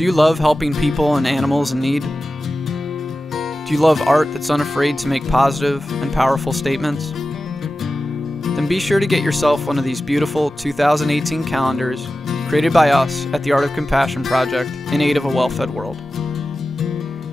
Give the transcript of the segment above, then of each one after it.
Do you love helping people and animals in need? Do you love art that's unafraid to make positive and powerful statements? Then be sure to get yourself one of these beautiful 2018 calendars created by us at the Art of Compassion Project in aid of a well fed world.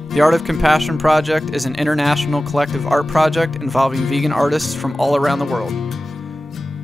The Art of Compassion Project is an international collective art project involving vegan artists from all around the world.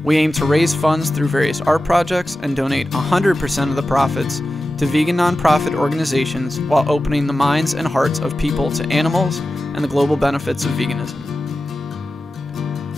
We aim to raise funds through various art projects and donate 100% of the profits to vegan nonprofit organizations while opening the minds and hearts of people to animals and the global benefits of veganism.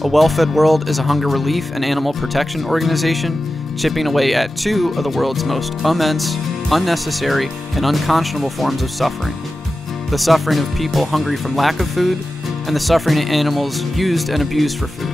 A Well Fed World is a hunger relief and animal protection organization chipping away at two of the world's most immense, unnecessary, and unconscionable forms of suffering the suffering of people hungry from lack of food, and the suffering of animals used and abused for food.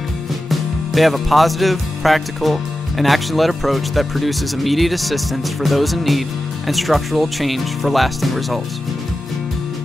They have a positive, practical, and action led approach that produces immediate assistance for those in need and structural change for lasting results.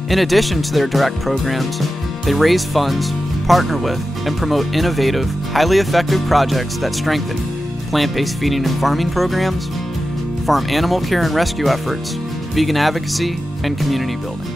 In addition to their direct programs, they raise funds, partner with, and promote innovative, highly effective projects that strengthen plant based feeding and farming programs, farm animal care and rescue efforts, vegan advocacy, and community building.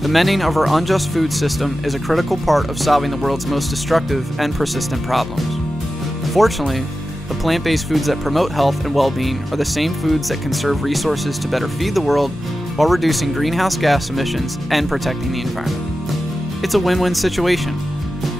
The mending of our unjust food system is a critical part of solving the world's most destructive and persistent problems. Fortunately, the plant based foods that promote health and well being are the same foods that conserve resources to better feed the world while reducing greenhouse gas emissions and protecting the environment. It's a win win situation,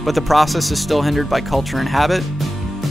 but the process is still hindered by culture and habit,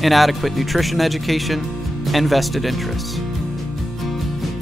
inadequate nutrition education, and vested interests.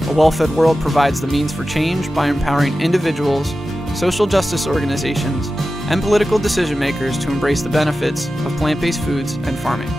A well fed world provides the means for change by empowering individuals, social justice organizations, and political decision makers to embrace the benefits of plant based foods and farming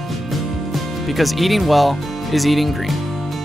because eating well is eating green.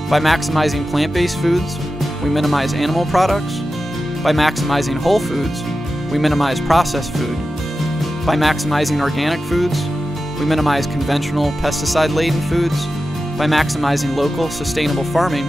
By maximizing plant based foods, we minimize animal products. By maximizing whole foods, we minimize processed food. By maximizing organic foods, we minimize conventional pesticide laden foods. By maximizing local, sustainable farming,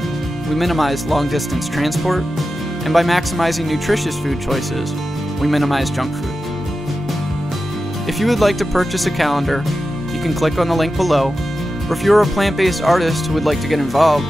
we minimize long distance transport. And by maximizing nutritious food choices, we minimize junk food. If you would like to purchase a calendar, you can click on the link below or if you're a plant based artist who would like to get involved,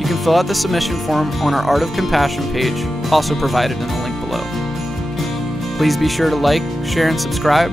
you can fill out the submission form on our Art of Compassion page, also provided in the link below. Please be sure to like, share, and subscribe,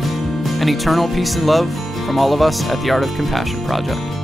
and eternal peace and love from all of us at the Art of Compassion Project.